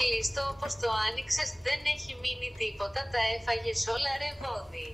Κλειστό όπως το άνοιξες δεν έχει μείνει τίποτα, τα έφαγες όλα ρεβόδι.